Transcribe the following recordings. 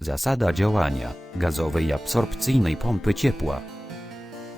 Zasada działania gazowej absorpcyjnej pompy ciepła.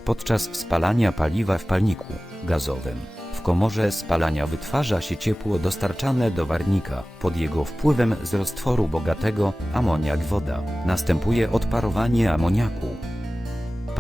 Podczas spalania paliwa w palniku gazowym w komorze spalania wytwarza się ciepło dostarczane do warnika. Pod jego wpływem z roztworu bogatego amoniak woda następuje odparowanie amoniaku.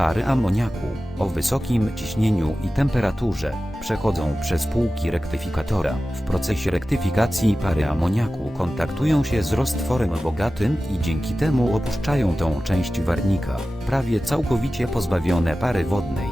Pary amoniaku o wysokim ciśnieniu i temperaturze przechodzą przez półki rektyfikatora. W procesie rektyfikacji pary amoniaku kontaktują się z roztworem bogatym i dzięki temu opuszczają tą część warnika, prawie całkowicie pozbawione pary wodnej.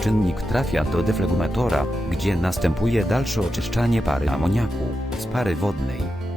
Czynnik trafia do deflegmatora, gdzie następuje dalsze oczyszczanie pary amoniaku z pary wodnej.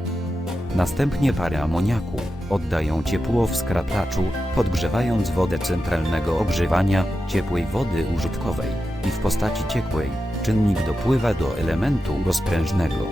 Następnie pary amoniaku oddają ciepło w skrapaczu, podgrzewając wodę centralnego ogrzewania, ciepłej wody użytkowej i w postaci ciekłej, czynnik dopływa do elementu rozprężnego.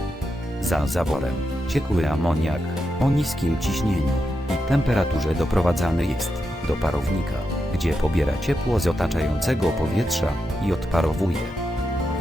Za zaworem, ciekły amoniak o niskim ciśnieniu i temperaturze doprowadzany jest do parownika, gdzie pobiera ciepło z otaczającego powietrza i odparowuje.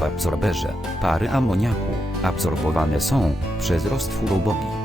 W absorberze pary amoniaku absorbowane są przez roztwór ubogi.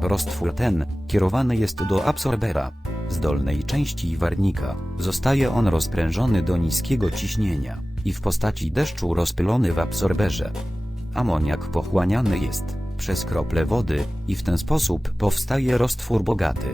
Roztwór ten kierowany jest do absorbera. Z dolnej części warnika zostaje on rozprężony do niskiego ciśnienia i w postaci deszczu rozpylony w absorberze. Amoniak pochłaniany jest przez krople wody i w ten sposób powstaje roztwór bogaty.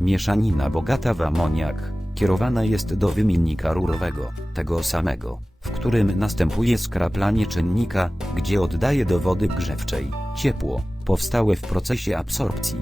Mieszanina bogata w amoniak kierowana jest do wymiennika rurowego, tego samego, w którym następuje skraplanie czynnika, gdzie oddaje do wody grzewczej ciepło powstałe w procesie absorpcji.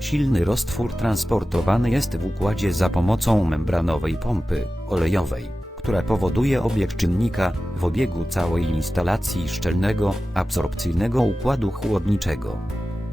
Silny roztwór transportowany jest w układzie za pomocą membranowej pompy olejowej, która powoduje obieg czynnika w obiegu całej instalacji szczelnego, absorpcyjnego układu chłodniczego.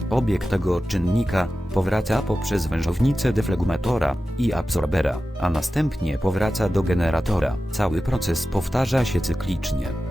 Obieg tego czynnika powraca poprzez wężownicę deflegmatora i absorbera, a następnie powraca do generatora. Cały proces powtarza się cyklicznie.